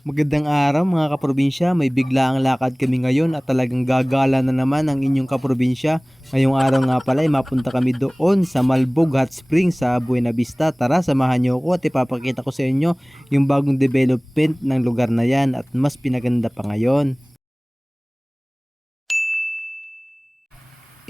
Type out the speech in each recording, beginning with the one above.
Magandang araw mga kaprobinsya, may biglaang lakad kami ngayon at talagang gagala na naman ang inyong kaprobinsya. Ngayong araw nga pala ay mapunta kami doon sa Malbog Hot Springs sa Buena Vista. Tara, samahan niyo ako at ipapakita ko sa inyo yung bagong development ng lugar na yan at mas pinaganda pa ngayon.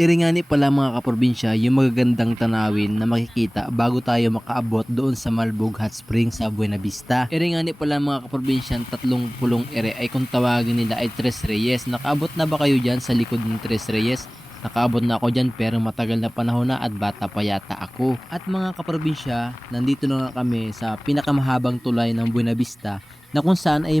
Iringani pala mga kaprobinsya yung magagandang tanawin na makikita bago tayo makaabot doon sa Malbog Hot Springs sa Buena Vista. Iringani pala mga kaprobinsya tatlong pulong ere ay kung tawagin nila ay Tres Reyes. Nakaabot na ba kayo dyan sa likod ng Tres Reyes? Nakaabot na ako dyan pero matagal na panahon na at bata pa yata ako. At mga kaprobinsya, nandito na kami sa pinakamahabang tulay ng Buena Vista na kung saan ay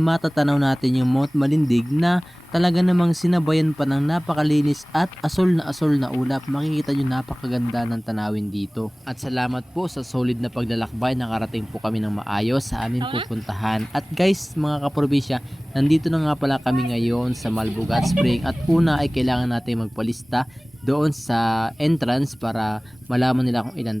matatanaw natin yung Mount Malindig na talaga namang sinabayan pa ng napakalinis at asol na asol na ulap. Makikita nyo napakaganda ng tanawin dito. At salamat po sa solid na paglalakbay. Nakarating po kami ng maayos sa aming pupuntahan. At guys, mga kaprobinsya, nandito na nga pala kami ngayon sa Malbugat Spring. At una ay kailangan natin magpalista doon sa entrance para malaman nila kung ilan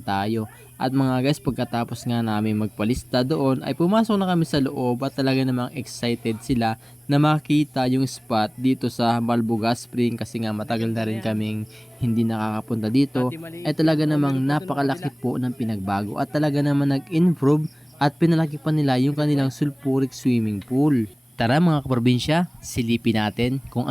tayo. At mga guys, pagkatapos nga namin magpalista doon, ay pumasok na kami sa loob at talaga namang excited sila na makita yung spot dito sa Malbuga Spring kasi nga matagal na rin kaming hindi nakakapunta dito. Ay talaga namang napakalaki po ng pinagbago at talaga namang nag-improve at pinalaki pa nila yung kanilang sulfuric swimming pool. Tara mga kaprobinsya, silipin natin kung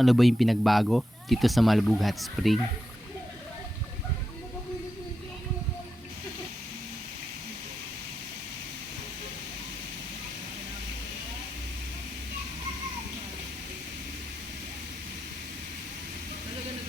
ano ba yung pinagbago dito sa Malbuga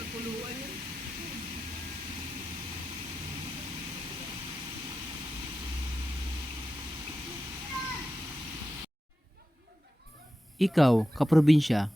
Hot Spring. Ikaw, kaprobinsya,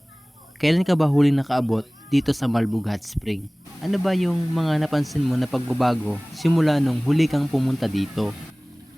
kailan ka ba huling nakaabot dito sa Malbug Hot Spring? Ano ba yung mga napansin mo na pagbabago simula nung huli kang pumunta dito?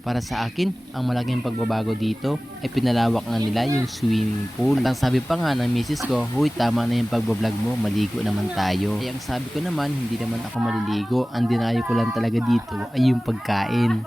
Para sa akin, ang malaking pagbabago dito ay pinalawak nga nila yung swimming pool. At ang sabi pa nga ng misis ko, huy tama na yung pagbablog mo, maligo naman tayo. Ay ang sabi ko naman, hindi naman ako maliligo. Ang dinayo ko lang talaga dito ay yung pagkain.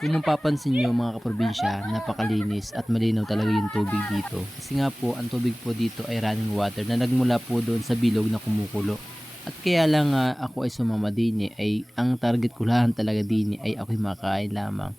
Kung mapapansin nyo mga kaprobinsya, napakalinis at malinaw talaga yung tubig dito. Kasi nga po, ang tubig po dito ay running water na nagmula po doon sa bilog na kumukulo. At kaya lang nga ako ay sumama din eh, ay ang target ko lang talaga din eh, ay ako'y makain lamang.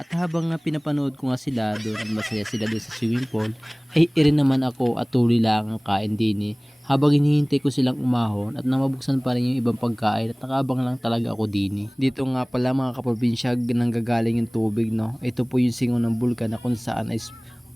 At habang nga pinapanood ko nga sila doon at masaya sila doon sa swimming pool, ay irin naman ako at tuloy lang ang kain din eh. Habang hinihintay ko silang umahon at namabuksan pa rin yung ibang pagkain at nakabang lang talaga ako din eh. Dito nga pala mga kaprobinsya nanggagaling yung tubig no. Ito po yung singaw ng bulkan na kung saan ay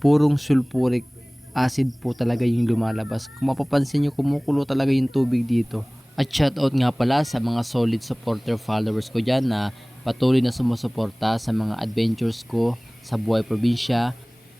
purong sulfuric acid po talaga yung lumalabas. Kung mapapansin nyo kumukulo talaga yung tubig dito. At shoutout nga pala sa mga solid supporter followers ko dyan na patuloy na sumusuporta sa mga adventures ko sa buhay probinsya.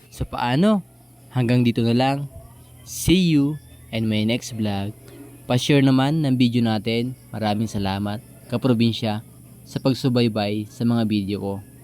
So paano? Hanggang dito na lang. See you and my next vlog. Pa-share naman ng video natin. Maraming salamat, kaprobinsya, sa pagsubaybay sa mga video ko.